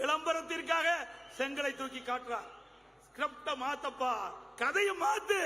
விளம்பரத்திற்காக செங்கலை தூக்கி காட்டுறார். ஸ்கிரிப்ட மாத்தப்பா. கதையை மாத்து.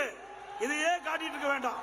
இதையே காட்டிட்டு இருக்க வேண்டாம்.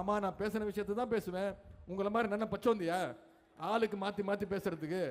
ஆமா நான் பேசின விஷயத்தை தான் பேசுவேன். உங்களை மாதிரி நல்ல பச்சோந்தியா? ஆளுக்கு மாத்தி மாத்தி பேசுறதுக்கு.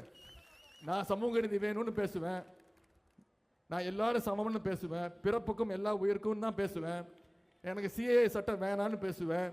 நான் சமூக நீதி வேணும்னு பேசுவேன். நான் எல்லாரும் சமம்னு பேசுவேன். பிறப்புக்கும் எல்லா உயிருக்கும் தான் பேசுவேன். எனக்கு சிஏஏ சட்டம் வேணான்னு பேசுவேன்.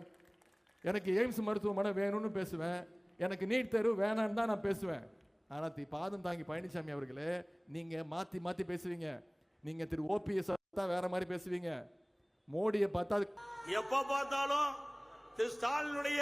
எனக்கு எய்ம்ஸ் மருத்துவமனை வேணும்னு பேசுவேன். எனக்கு நீட் தேர்வு வேணான்னு தான் நான் பேசுவேன். ஆனால் தி பாதம் தாங்கி பழனிசாமி அவர்களே நீங்கள் மாற்றி மாற்றி பேசுவீங்க. நீங்கள் திரு ஓபிஎஸ் தான் வேற மாதிரி பேசுவீங்க. மோடியை பார்த்தா எப்போ பார்த்தாலும் திரு ஸ்டாலினுடைய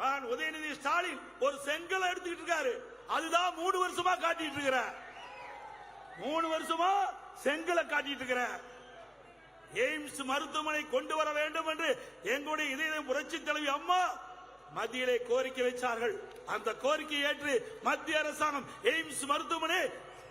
மகன் உதயநிதி ஸ்டாலின் ஒரு செங்கலை எடுத்துக்கிட்டு இருக்காரு. அதுதான் மூணு வருஷமா காட்டிட்டு இருக்கிற. மூணு வருஷமா செங்கலை காட்டிட்டு இருக்கிற. எய்ம்ஸ் மருத்துவமனை கொண்டு வர வேண்டும் என்று எங்களுடைய இதய புரட்சி தலைவி அம்மா மத்தியிலே கோரிக்கை வைச்சார்கள். அந்த கோரிக்கை ஏற்று மத்திய அரசாங்கம் எய்ம்ஸ் மருத்துவமனை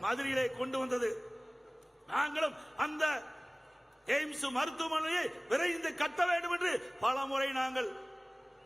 மதுரையிலே கொண்டு வந்தது. நாங்களும் அந்த எய்ம்ஸ் மருத்துவமனையை விரைந்து கட்ட வேண்டும் என்று பல முறை நாங்கள்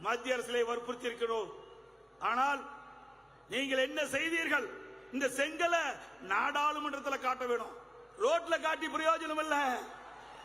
மத்திய அரசிலே வற்புறுத்தி இருக்கிறோம் ஆனால் நீங்கள் என்ன செய்தீர்கள்? இந்த செங்கலை நாடாளுமன்றத்தில் காட்ட வேணும். ரோட்ல காட்டி பிரயோஜனம் இல்ல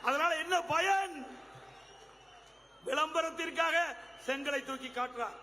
அதனால என்ன பயன்? விளம்பரத்திற்காக செங்கலை தூக்கி காட்டுறார்.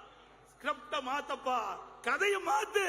ஸ்கிரிப்ட மாத்தப்பா. கதையை மாத்து.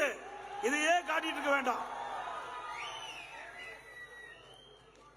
இதையே காட்டிட்டு இருக்க வேண்டாம்.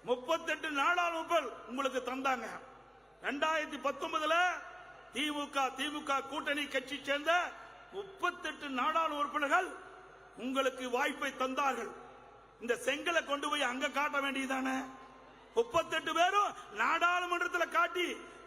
முப்பத்தெட்டு நாடாளுமன்றம் உங்களுக்கு தந்தாங்க. ரெண்டாயிரத்தி பத்தொன்பதுல திமுக திமுக கூட்டணி கட்சி சேர்ந்த முப்பத்தெட்டு நாடாளுமன்ற உறுப்பினர்கள் உங்களுக்கு வாய்ப்பை தந்தார்கள். இந்த செங்கலை கொண்டு போய் அங்க காட்ட வேண்டியதானே முப்பத்தெட்டு பேரும் நாடாளுமன்றத்தில் காட்டி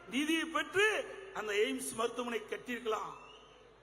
நிதியை பெற்று அந்த எய்ம்ஸ் மருத்துவமனை கட்டியிருக்கலாம்.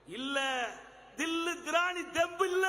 இல்ல தில்லு திராணி தெம்பு இல்ல.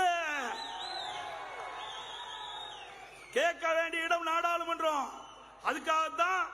கேட்க வேண்டிய இடம் நாடாளுமன்றம். அதுக்காகத்தான்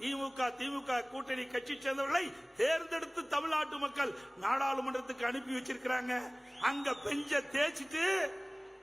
திமுக திமுக கூட்டணி கட்சி சேர்ந்தவர்களை தேர்ந்தெடுத்து தமிழ்நாட்டு மக்கள் நாடாளுமன்றத்துக்கு அனுப்பி வச்சிருக்கிறாங்க. அங்க பெஞ்ச தேய்ச்சிட்டு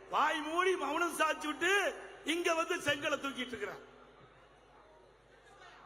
வாய் மூடி மௌனம் சாச்சு விட்டு இங்க வந்து செங்கலை தூக்கிட்டு இருக்கிறார்.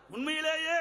உண்மையிலேயே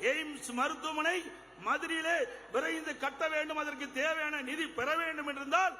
எய்ம்ஸ் மருத்துவமனை மதுரையிலே விரைந்து கட்ட வேண்டும் அதற்கு தேவையான நிதி பெற வேண்டும் என்றிருந்தால்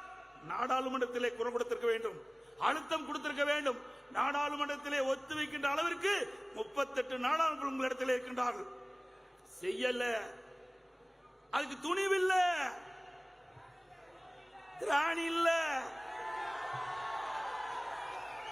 நாடாளுமன்றத்திலே குரல் கொடுத்திருக்க வேண்டும் அழுத்தம் கொடுத்திருக்க வேண்டும். நாடாளுமன்றத்திலே ஒத்து வைக்கின்ற அளவிற்கு முப்பத்தெட்டு நாடாளுமன்ற உங்களிடத்தில் இருக்கின்றார்கள். செய்யல. அதுக்கு துணிவில்ல. திராணி இல்ல.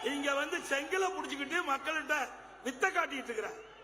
இங்க வந்து செங்கலை புடிச்சுக்கிட்டு மக்கள்கிட்ட வித்த காட்டிட்டு இருக்கிறார்.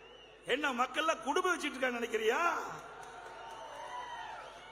என்ன மக்கள்ல குடும்பம் வச்சுட்டு இருக்காங்க நினைக்கிறியா?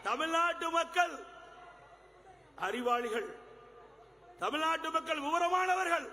தமிழ்நாட்டு மக்கள் அறிவாளிகள் தமிழ்நாட்டு மக்கள் விவரமானவர்கள்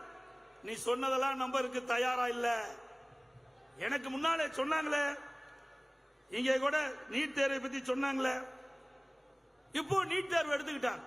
நீ சொன்னதெல்லாம் நம்பருக்கு தயாரா இல்ல. எனக்கு முன்னாலே சொன்னாங்களே. இங்க கூட நீட் தேர்வை பத்தி சொன்னாங்களே. இப்போ நீட் தேர்வு எடுத்துக்கிட்டாங்க.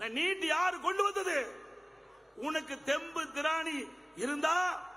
நீட் யாரு கொண்டு வந்தது? உனக்கு தெம்பு திராணி இருந்தா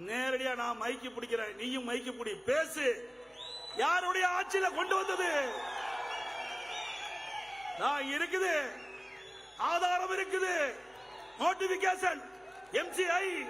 நேரடியா நான் மைக்கு பிடிக்கிறேன். நீயும் மைக்கு பிடி. பேசு. யாருடைய ஆட்சியில கொண்டு வந்தது? நான் இருக்குது. ஆதாரம் இருக்குது. Notification MCI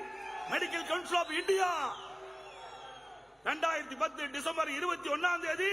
medical council of India ரெண்டாயிரத்தி பத்து டிசம்பர் இருபத்தி ஒன்னாம் தேதி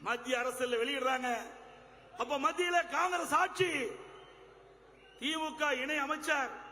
மத்திய அரசுல வெளியிடுறாங்க. அப்ப மத்தியில காங்கிரஸ் ஆட்சி திமுக இணை அமைச்சர்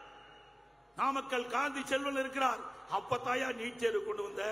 நாமக்கல் காந்தி செல்வன் இருக்கிறார். அப்பத்தாயா நீட் தேர்வு கொண்டு வந்த?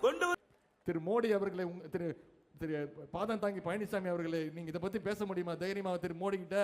கொண்டு திரு மோடி அவர்களை திரு திரு பாதம் தாங்கி பழனிசாமி அவர்களே நீங்க இதை பத்தி பேச முடியுமா? தைரியமா திரு மோடி கிட்ட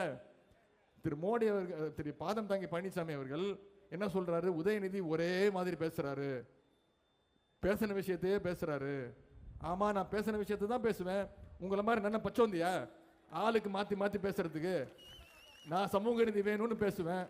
திரு மோடி அவர்கள் திரு பாதம் தாங்கி பழனிசாமி அவர்கள் என்ன சொல்றாரு? உதயநிதி ஒரே மாதிரி பேசுறாரு. பேசின விஷயத்தையே பேசுறாரு. ஆமா நான் பேசின விஷயத்தை தான் பேசுவேன். உங்களை மாதிரி நல்ல பச்சோந்தியா? ஆளுக்கு மாத்தி மாத்தி பேசுறதுக்கு. நான் சமூக நீதி வேணும்னு பேசுவேன்.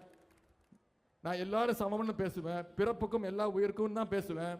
நான் எல்லாரும் சமம்னு பேசுவேன். பிறப்புக்கும் எல்லா உயிருக்கும் தான் பேசுவேன்.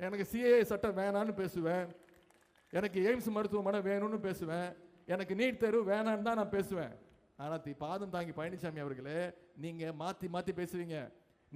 எனக்கு சிஏஏ சட்டம் வேணான்னு பேசுவேன். எனக்கு எய்ம்ஸ் மருத்துவமனை வேணும்னு பேசுவேன். எனக்கு நீட் தேர்வு வேணான்னு தான் நான் பேசுவேன். ஆனால் தி பாதம் தாங்கி பழனிசாமி அவர்களே நீங்கள் மாற்றி மாற்றி பேசுவீங்க.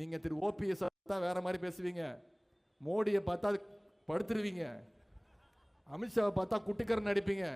நீங்கள் திரு ஓபிஎஸ் தான் வேற மாதிரி பேசுவீங்க. மோடியை பார்த்தா படுத்துருவீங்க. அமித்ஷாவை பார்த்தா குட்டிக்கரன் நடிப்பீங்க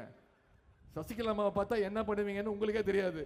சசிகலாமாவை பார்த்தா என்ன பண்ணுவீங்கன்னு உங்களுக்கே தெரியாது.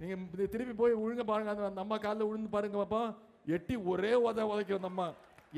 நீங்கள் திரும்பி போய் விழுங்க பாருங்க. அந்த அம்மா காலில் விழுந்து பாருங்க பாப்பா. எட்டி ஒரே உத உதைக்கும் அந்த அம்மா.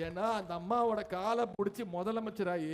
ஏன்னா அந்த அம்மாவோட காலை பிடிச்சி முதலமைச்சராகி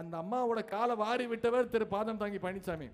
அந்த அம்மாவோட காலை வாரி விட்டவர் திரு பாதம் தாங்கி பழனிசாமி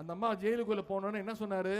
அந்த அம்மா ஜெயிலுக்குள்ளே போனோன்னு என்ன சொன்னார்?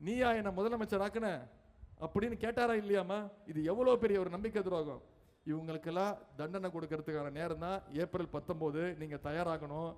நீயா என்னை முதலமைச்சராக்குன அப்படின்னு கேட்டாரா இல்லையாம்மா? இது எவ்வளோ பெரிய ஒரு நம்பிக்கை துரோகம். இவங்களுக்கெல்லாம் தண்டனை கொடுக்கறதுக்கான நேரம் தான். ஏப்ரல் பத்தொம்போது நீங்கள் தயாராகணும்.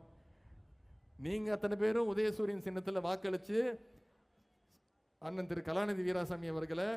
நீங்கள் அத்தனை பேரும் உதயசூரியன் சின்னத்தில் வாக்களித்து அண்ணன் திரு கலாநிதி வீராசாமி அவர்களை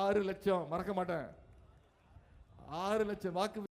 ஆறு லட்சம் மறக்க மாட்டேன். ஆறு லட்சம் வாக்கு